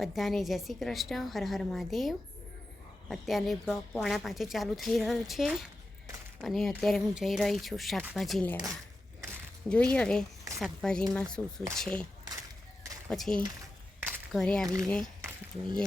બધાને જય શ્રી કૃષ્ણ, હર હર મહાદેવ. અત્યારે બ્લોક પોણા પાંચે ચાલુ થઈ રહ્યો છે અને અત્યારે હું જઈ રહી છું શાકભાજી લેવા. જોઈએ હવે શાકભાજીમાં શું શું છે. પછી ઘરે આવીને જોઈએ.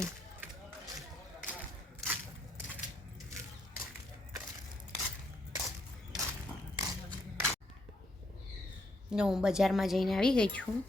જો હું બજારમાં જઈને આવી ગઈ છું.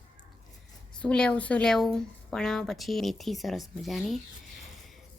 શું લેવું શું લેવું? પણ પછી મેથી સરસ મજાની.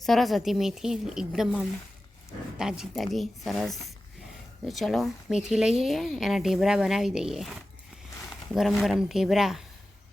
સરસ હતી મેથી, એકદમ આમ તાજી તાજી, સરસ. તો ચલો મેથી લઈ જઈએ એના ઢેબરા બનાવી દઈએ. ગરમ ગરમ ઢેબરા,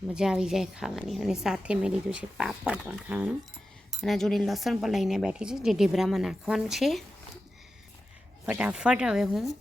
મજા આવી જાય ખાવાની. અને સાથે મેં લીધું છે પાપડ પણ ખાવાનું. અને જોડે લસણ પણ લઈને બેઠી છે, જે ઢેબરામાં નાખવાનું છે. ફટાફટ હવે હું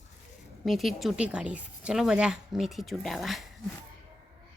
મેથી ચૂંટી કાઢીશ. ચલો બધા મેથી ચૂંટાવા.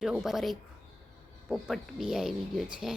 જો ઉપર એક પોપટ બી આવી ગયો છે.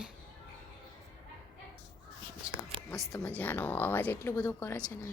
મસ્ત મજાનો અવાજ એટલો બધો કરે છે ને.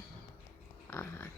હા હા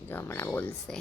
જો હમણાં બોલશે.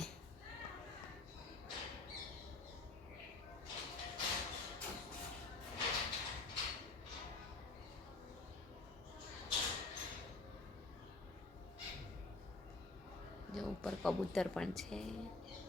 જો ઉપર કબૂતર પણ છે.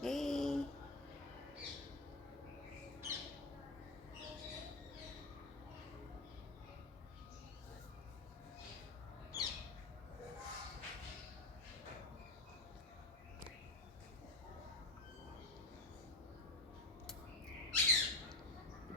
એ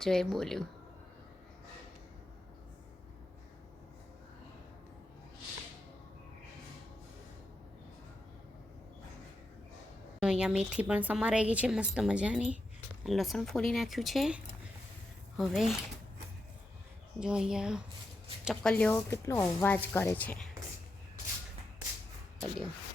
જો એ બોલ્યું અહીંયા મેથી પણ સમારાઈ ગઈ છે મસ્ત મજાની લસણ ફોલી નાખ્યું છે હવે જો અહીંયા ચકલીઓ કેટલો અવાજ કરે છે ચકલીઓ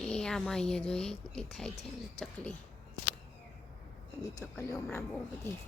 એ આમાં અહીંયા જોઈએ એ થાય છે ને ચકલી. બધી ચકલીઓ હમણાં બહુ બધી.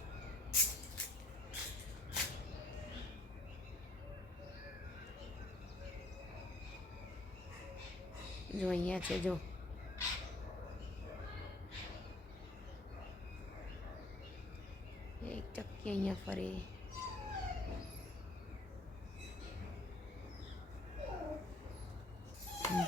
જો અહીંયા છે, જો. એક ચક્કી અહીંયા ફરે.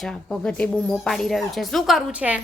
જા ભગતે બૂમો પાડી રહ્યું છે. શું કરવું છે?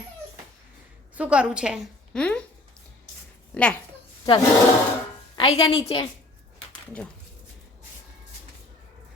શું કરવું છે? હમ? લે, ચાલ. આવી જા નીચે. જો.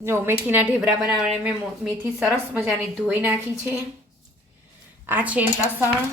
જો, મેથીના ઢેબરા બનાવવાને મેં, મેથી સરસ મજાની ધોઈ નાખી છે. આ છે લસણ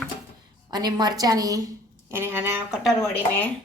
અને મરચાંની. એને આના કટર વડે મેં,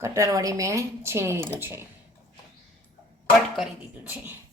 કટર વડે મેં છીણી લીધું છે. કટ કરી દીધું છે.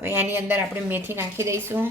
હવે એની અંદર આપણે મેથી નાખી દઈશું.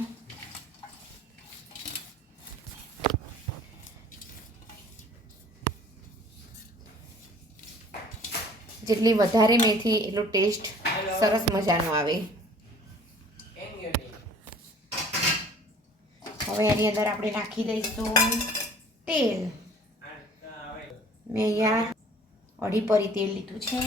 જેટલી વધારે મેથી, એટલો ટેસ્ટ સરસ મજાનો આવે. હવે એની અંદર આપણે નાખી દઈશું તેલ. મેં અહીંયા અઢી પરી તેલ લીધું છે.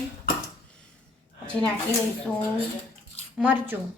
પછી નાખી દઈશું મરચું.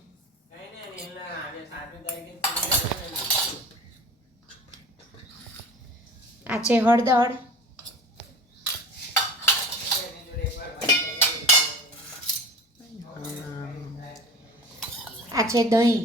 આ છે હળદર. આ છે દહીં.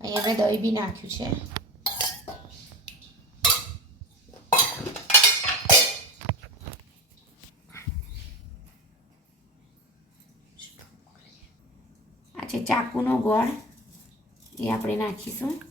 અહીંયા મેં દહીં બી નાખ્યું છે. આ છે ચાકુનો ગોળ. એ આપણે નાખીશું.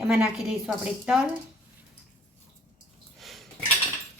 એમાં નાખી દઈશું આપણે તલ.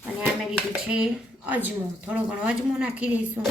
અને આ મેં લીધું છે અજમો. થોડો ઘણો અજમો નાખી દઈશું.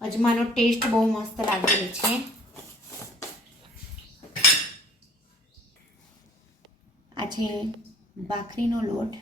અજમાનો ટેસ્ટ બહુ મસ્ત લાગે છે. આ છે ભાખરીનો લોટ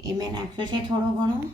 એ મેં નાખ્યો છે થોડો ઘણો.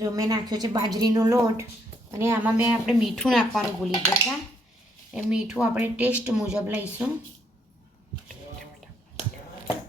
જો મેં નાખ્યો છે બાજરીનો લોટ અને આમાં મેં આપણે મીઠું નાખવાનું ભૂલી હતા. એ મીઠું આપણે ટેસ્ટ મુજબ લઈશું.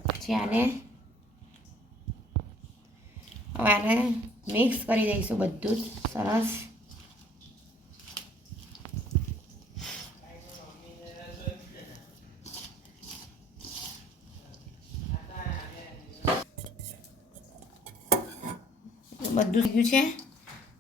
પછી આને હવે આને મિક્સ કરી દઈશું બધું જ. સરસ. બધું થઈ ગયું છે.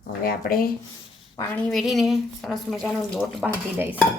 હવે આપણે પાણી વેડીને સરસ મજાનો લોટ બાંધી દઈશું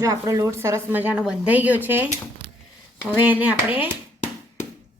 જો આપણો લોટ સરસ મજાનો બંધાઈ ગયો છે, હવે એને આપણે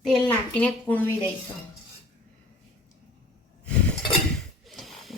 તેલ નાખીને કૂણવી દઈશું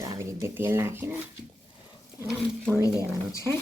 આવી રીતે તેલ નાખીને કૂણવી દેવાનું છે.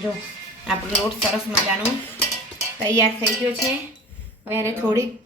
જો, આપણો લોટ સરસ મજાનો તૈયાર થઈ ગયો છે. હવે એને થોડીક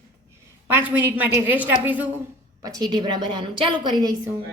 પાંચ મિનિટ માટે રેસ્ટ આપીશું, પછી ઢેબરા બનાવવાનું ચાલુ કરી દઈશું.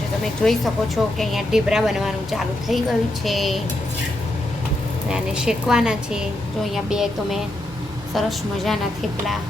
જો તમે જોઈ શકો છો કે અહીંયા ઢેબરા બનવાનું ચાલુ થઈ ગયું છે. એને શેકવાના છે. જો અહીંયા બે તો મેં સરસ મજાના થેપલા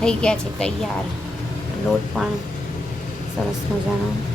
થઈ ગયા છે તૈયાર. લોટ પણ સરસ મજાનો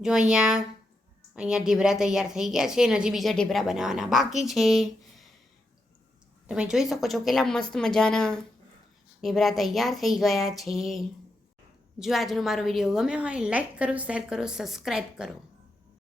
જો અહીંયા અહીંયા ઢેબરા તૈયાર થઈ ગયા છે, અને હજી બીજા ઢેબરા બનાવવાના બાકી છે. તમે જોઈ શકો છો કેટલા મસ્ત મજાના ઢેબરા તૈયાર થઈ ગયા છે. જો આજનો મારો વીડિયો ગમ્યો હોય, લાઈક કરો, શેર કરો, સબસ્ક્રાઈબ કરો.